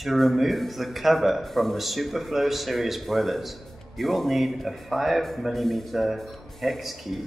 To remove the cover from the Superflow series boilers, you will need a 5mm hex key.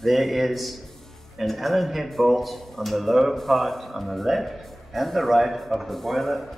There is an Allen head bolt on the lower part on the left and the right of the boiler.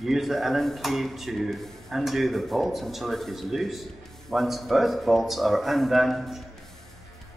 Use the Allen key to undo the bolt until it is loose. Once both bolts are undone,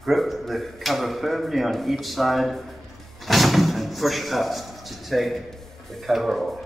grip the cover firmly on each side push up to take the cover off.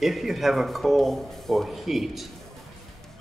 If you have a call for heat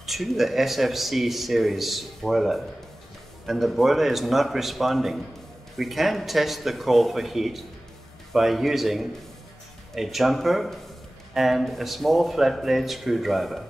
to the SFC series boiler and the boiler is not responding, we can test the call for heat by using a jumper and a small flat blade screwdriver.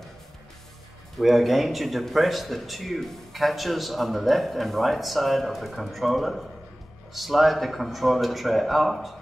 We are going to depress the two catches on the left and right side of the controller slide the controller tray out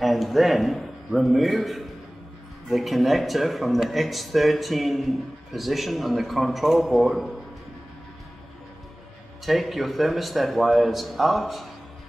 and then remove the connector from the X13 position on the control board. Take your thermostat wires out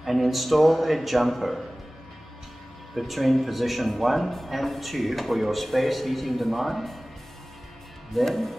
and install a jumper between position 1 and 2 for your space heating demand. Then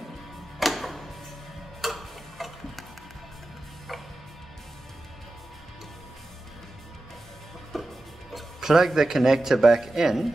plug the connector back in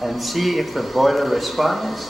and see if the boiler responds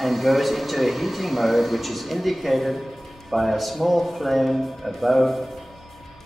and goes into a heating mode which is indicated by a small flame above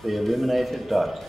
the illuminated dot.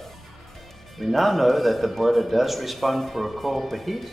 We now know that the boiler does respond for a call for heat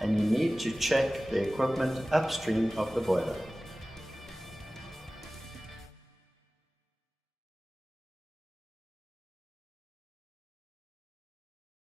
and you need to check the equipment upstream of the boiler.